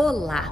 Olá!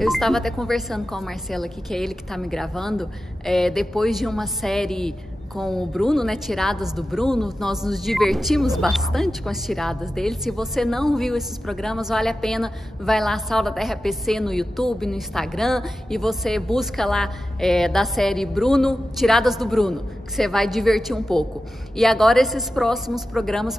Eu estava até conversando com o Marcelo aqui, que é ele que está me gravando, é, depois de uma série com o Bruno, né, tiradas do Bruno, nós nos divertimos bastante com as tiradas dele. Se você não viu esses programas, vale a pena, vai lá, Sal da Terra PC no YouTube, no Instagram, e você busca lá é, da série Bruno, tiradas do Bruno, que você vai divertir um pouco. E agora esses próximos programas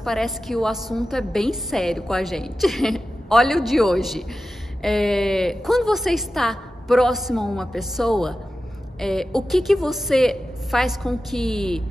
parece que o assunto é bem sério com a gente. Olha o de hoje. É, quando você está próximo a uma pessoa, é, o que, que você faz com que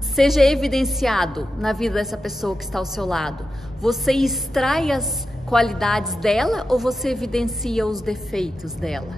seja evidenciado na vida dessa pessoa que está ao seu lado? Você extrai as qualidades dela ou você evidencia os defeitos dela?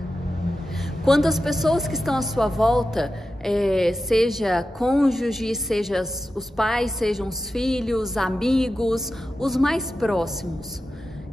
Quando as pessoas que estão à sua volta, é, seja cônjuge, seja os pais, sejam os filhos, amigos, os mais próximos,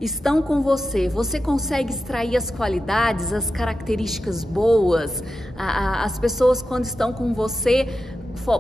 estão com você, você consegue extrair as qualidades, as características boas. A, a, as pessoas, quando estão com você,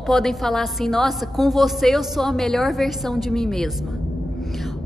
podem falar assim: nossa, com você eu sou a melhor versão de mim mesma.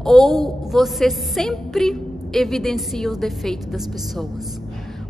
Ou você sempre evidencia os defeitos das pessoas.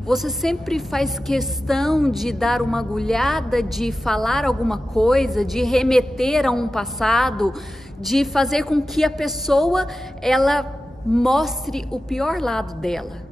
Você sempre faz questão de dar uma agulhada, de falar alguma coisa, de remeter a um passado, de fazer com que a pessoa ela mostre o pior lado dela.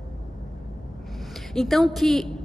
Então que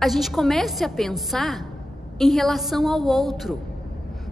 a gente comece a pensar em relação ao outro.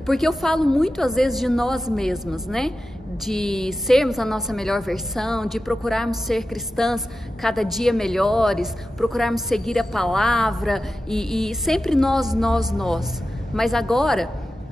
Porque eu falo muito às vezes de nós mesmas, né? De sermos a nossa melhor versão, de procurarmos ser cristãs cada dia melhores, procurarmos seguir a palavra e, e sempre nós, nós, nós. Mas agora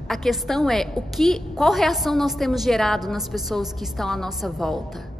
a questão é o que, qual reação nós temos gerado nas pessoas que estão à nossa volta?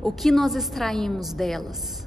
O que nós extraímos delas.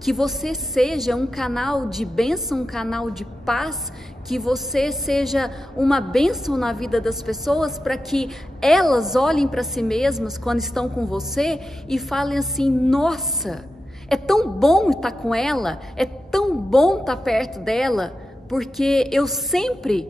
Que você seja um canal de bênção, um canal de paz, que você seja uma bênção na vida das pessoas para que elas olhem para si mesmas quando estão com você e falem assim: nossa, é tão bom estar com ela, é tão bom estar perto dela, porque eu sempre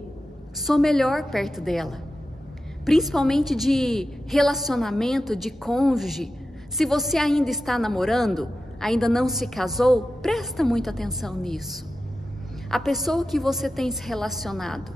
sou melhor perto dela. Principalmente de relacionamento, de cônjuge se você ainda está namorando, ainda não se casou, presta muita atenção nisso. A pessoa que você tem se relacionado,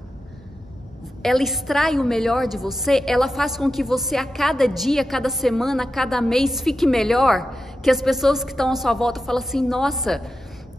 ela extrai o melhor de você, ela faz com que você a cada dia, cada semana, cada mês fique melhor, que as pessoas que estão à sua volta falam assim: "Nossa,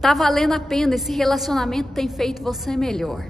tá valendo a pena, esse relacionamento tem feito você melhor".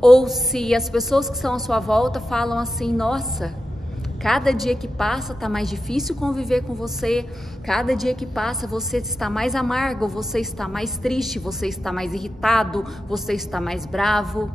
Ou se as pessoas que estão à sua volta falam assim: "Nossa, Cada dia que passa está mais difícil conviver com você. Cada dia que passa você está mais amargo, você está mais triste, você está mais irritado, você está mais bravo.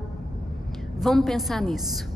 Vamos pensar nisso.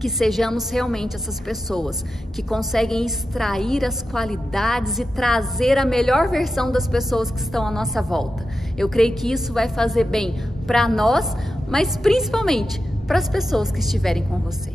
Que sejamos realmente essas pessoas que conseguem extrair as qualidades e trazer a melhor versão das pessoas que estão à nossa volta. Eu creio que isso vai fazer bem para nós, mas principalmente para as pessoas que estiverem com você.